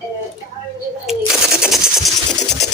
诶然后另个。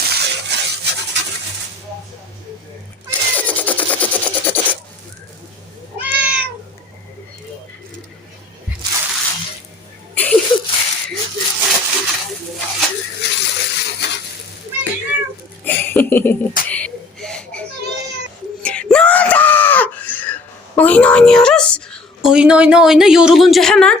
Oyun oynuyoruz. Oyun oyna oyna yorulunca hemen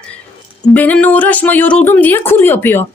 benimle uğraşma yoruldum diye kur yapıyor.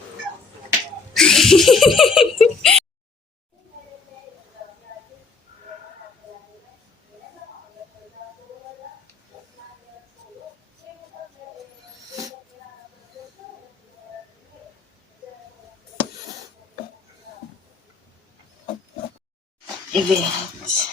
Evet.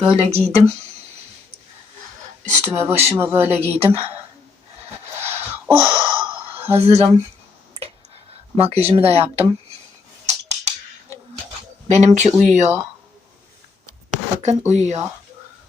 Böyle giydim. Üstüme başıma böyle giydim. Oh hazırım. Makyajımı da yaptım. Benimki uyuyor. Bakın uyuyor.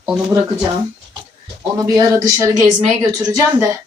Onu bırakacağım. Onu bir ara dışarı gezmeye götüreceğim de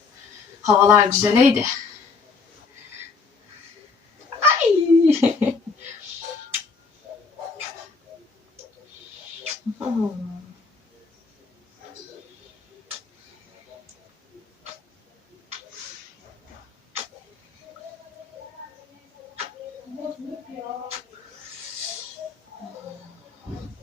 havalar güzeleydi. Ay.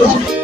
Aa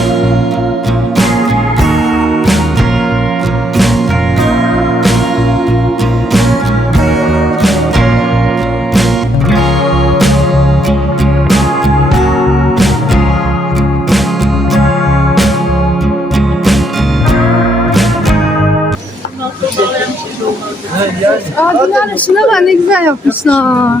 Dilara şuna bak ne güzel yapmışlar.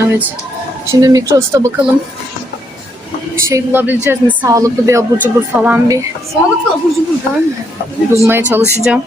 Evet. Şimdi Migros'ta bakalım şey bulabileceğiz mi? Sağlıklı bir abur cubur falan bir Sağlıklı abur cubur değil mi? bulmaya çalışacağım.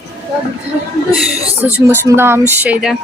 Üf, Saçım başım dağılmış şeyden.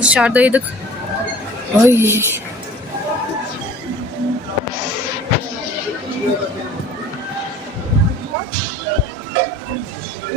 Dışarıdaydık. Ay.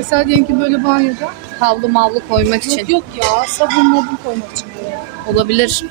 Mesela diyelim ki böyle banyoda. Havlu mavlu koymak için. Yok yok ya sabun mabun koymak için böyle. Olabilir.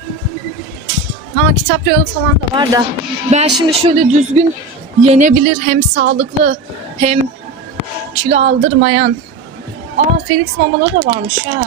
Ama kitap reyonu falan da var da. Ben şimdi şöyle düzgün yenebilir hem sağlıklı hem kilo aldırmayan. Aa Felix mamaları da varmış ha.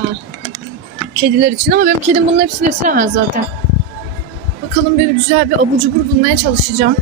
Kediler için ama benim kedim bunun hepsini ısıramaz zaten. Bakalım böyle güzel bir abur cubur bulmaya çalışacağım.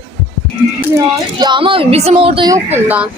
Ya ama bizim orada yok bundan.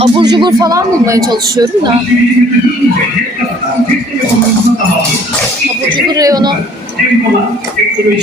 Abur cubur falan bulmaya çalışıyorum da. Abur cubur reyonu.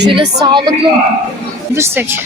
Şöyle sağlıklı bilirsek.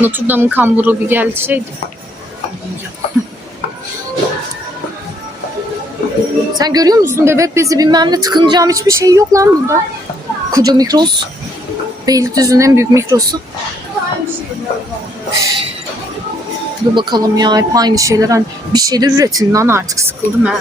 Notre Dame'ın kamburu bir gelseydi. Sen görüyor musun bebek bezi bilmem ne tıkınacağım hiçbir şey yok lan burada. Koca mikros. Beylikdüzü'nün en büyük mikrosu. Dur bakalım ya hep aynı şeyler. Hani bir şeyler üretin lan artık sıkıldım ha.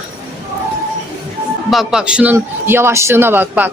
Bak bak şunun yavaşlığına bak bak.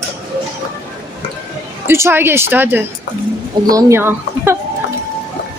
3 ay geçti hadi. Allah'ım ya.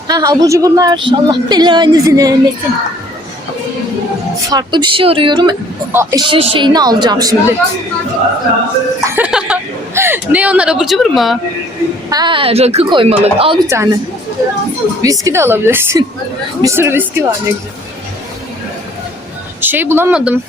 ha abur cuburlar. Allah belanızı vermesin. Farklı bir şey arıyorum. A- Eşin şeyini alacağım şimdi. ne onlar abur cubur mu? Ha rakı koymalı. Al bir tane. Viski de alabilirsin. bir sürü viski var ne. Şey bulamadım.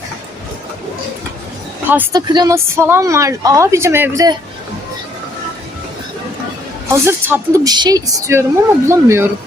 Pasta kreması falan var. Abicim evde hazır tatlı bir şey istiyorum ama bulamıyorum.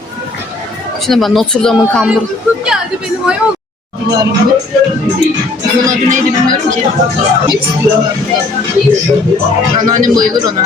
Şimdi bak Notre Dame'ın kamburu. Uykum geldi benim ayol. Bunun adı neydi bilmiyorum ki. Anneannem bayılır ona.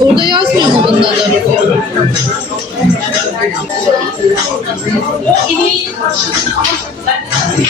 Orada yazmıyor mu bunun adı?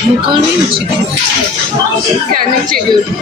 Makarnayı mı çekiyorsun? Kendim çekiyorum.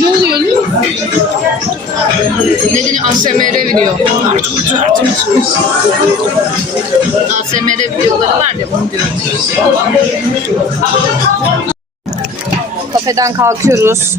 Ne oluyor lan? Nedeni ASMR video. ASMR videoları var ya bunu diyorum. Kafeden kalkıyoruz.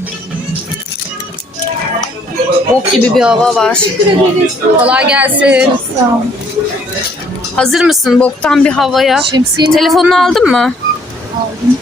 Ok gibi bir hava var. Kolay gelsin. Hazır mısın? Boktan bir havaya. Şemsiye Telefonunu aldın mı? Aldım.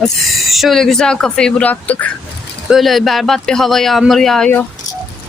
Öf, şöyle güzel kafayı bıraktık. Böyle berbat bir hava yağmur yağıyor.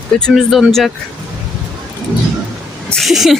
Götümüz donacak.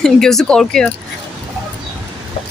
Gözü korkuyor.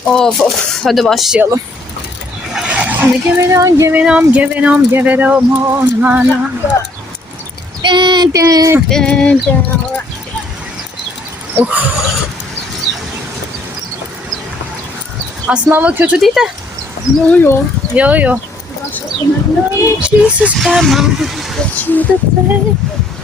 Of of hadi başlayalım. Şimdi gevenam gevenam gevenam gevenam la la. Of. Aslında hava kötü değil de Yok yok.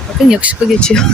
Bakın yakışıklı geçiyor.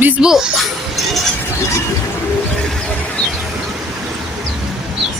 Biz bu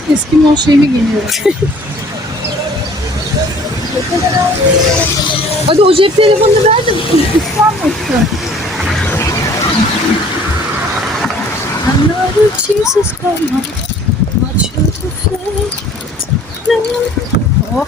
Eski mor şeyimi giyiniyorum. Hadi o cep telefonunu ver de ıslanmasın. Another Jesus come on. Watch you to fly. Oh.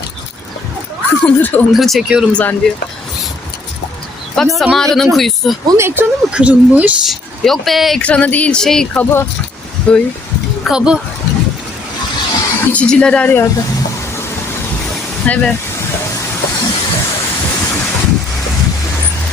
onları, onları çekiyorum zannediyor. Bak Ya, Samara'nın ekran- kuyusu. Onun ekranı mı kırılmış? Yok be ekranı değil şey kabı. Böyle kabı. İçiciler her yerde. Evet.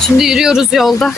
Şimdi yürüyoruz yolda.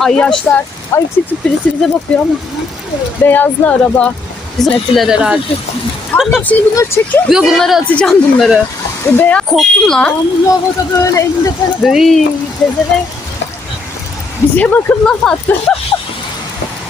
Ay yaşlar. Ay tip tip birisi bize bakıyor ama. Beyazlı araba. Bizim ettiler herhalde. Annem şimdi bunları çekiyor. Yo bunları atacağım bunları. E, Beyaz korktum lan. Yağmurlu havada böyle elinde telefon. Iy, pezevenk. Bize bakın laf attı.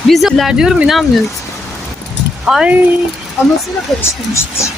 Bize diyorum inanmıyoruz. Ay Anasıyla karıştırmıştır.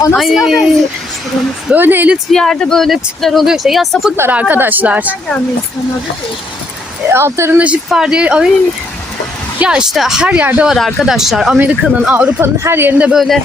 Anasına Ay. benzetmiştir anasını. böyle elit bir yerde böyle tipler oluyor işte. Ya sapıklar arkadaşlar. Nereden gelme insanlar değil mi? Altlarında jip var diye. Ay. Ya işte her yerde var arkadaşlar. Amerika'nın, Avrupa'nın her yerinde böyle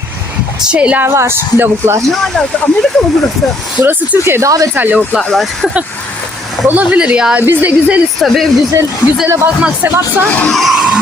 şeyler var, lavuklar. Ne alaka? Amerika mı burası? Burası Türkiye, daha beter lavuklar var. Olabilir ya. Biz de güzeliz tabii. Güzel, güzele bakmak sevapsa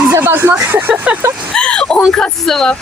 bize bakmak 10 kat sevap.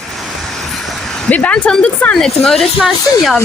Ve ben tanıdık zannettim. Öğretmensin ya.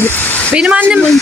Benim annem.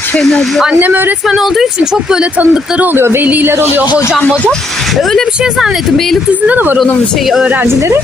Annem öğretmen olduğu için çok böyle tanıdıkları oluyor. Veliler oluyor, hocam hocam. E, Öyle bir şey zannettim. Beylikdüzü'nde de var onun şey öğrencileri.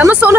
Ama sonra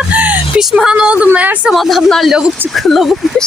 pişman oldum. Meğersem adamlar lavuk çıkı lavukmuş.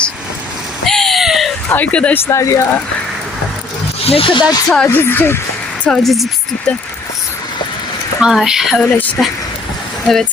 Arkadaşlar ya. Ne kadar tacizci, tacizci pislikte. Ay öyle işte. Evet.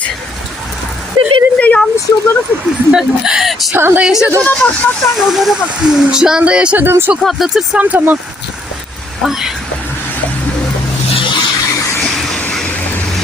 Seferinde yanlış yollara sokuyorsun. Şu anda yaşadığım Bana bakmaktan yollara bakmıyor. Şu anda yaşadığım şoku atlatırsam tamam. Ay.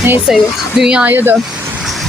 Neyse yok. Dünyaya dön.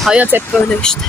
Hayat hep böyle işte.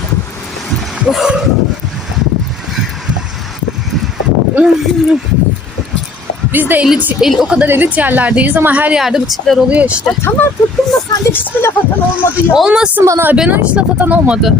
Biz de elit, el- o kadar elit yerlerdeyiz ama her yerde bu tipler oluyor işte. Tamam takılma sen de hiçbir laf atan olmadı ya. Olmasın bana. Ben hiç laf atan olmadı.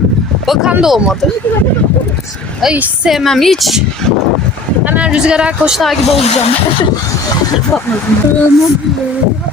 Bakan da olmadı. Ay hiç sevmem hiç. Hemen rüzgar erkoçlar gibi olacağım.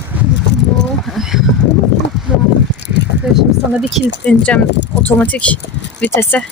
Ben Şimdi sana bir kilitleneceğim otomatik vitese.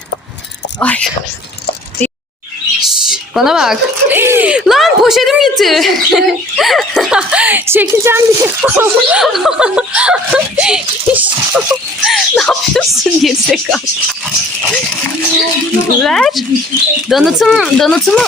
Ay. Şş, Bana bak. Lan poşetim gitti. Çekeceğim diye. ne yapıyorsun gerizekalı? Ver. Danıtım, danıtımı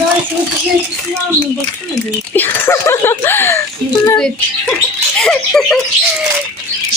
Ya şurada bir etkisi var mı? Baksana bir.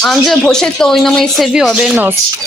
Amca poşetle oynamayı seviyor haberin olsun.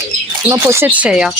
Buna poşet şey yap.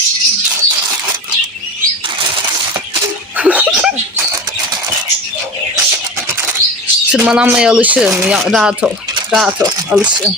Tırmalanmaya alışığım. Ya, rahat ol. Rahat ol. Alışığım.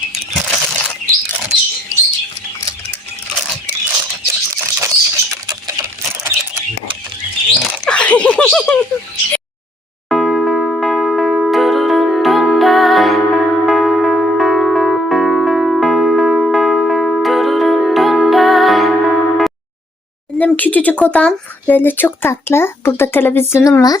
Benim küçücük odam böyle çok tatlı. Burada televizyonum var.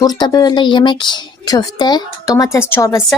Burada böyle yemek, köfte, domates çorbası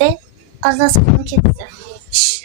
ve Azasya'nın kedisi. Şşş.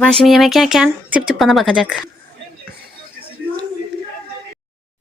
Ben şimdi yemek yerken tip tip bana bakacak.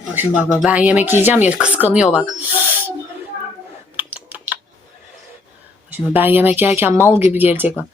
Bak Şimdi bak, bak ben yemek yiyeceğim ya kıskanıyor bak. Şimdi ben yemek yerken mal gibi gelecek bak.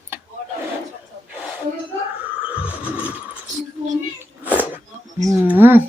Hmm.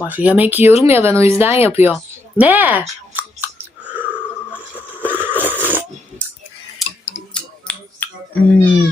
Bak yemek yiyorum ya ben o yüzden yapıyor. Ne? Hmm.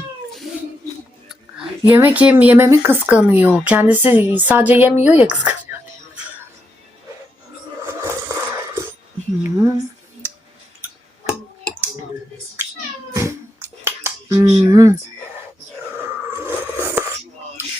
Yemek yem yememi kıskanıyor. Kendisi sadece yemiyor ya kıskanıyor. Hmm. Hmm.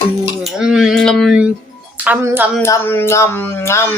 Hmm. Am, nam, nam, nam, nam.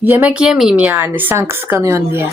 Yemek yemeyeyim yani sen kıskanıyorsun diye.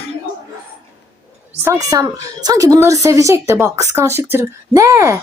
Sanki sen sanki bunları sevecek de bak kıskançlıktır. Ne?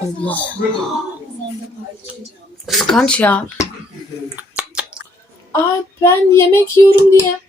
Allah. Kıskanç ya. Ay ben yemek yiyorum diye.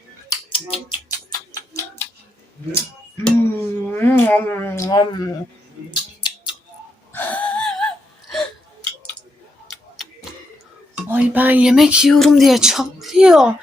Ay ben yemek yiyorum diye çatlıyor.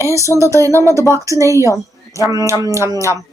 En sonunda dayanamadı baktı ne yiyorum. Yam, yam, yam, yam.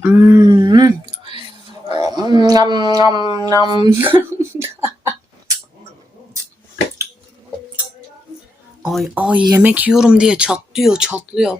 Hmm. Yam, yam, yam. ay ay yemek yiyorum diye çatlıyor çatlıyor.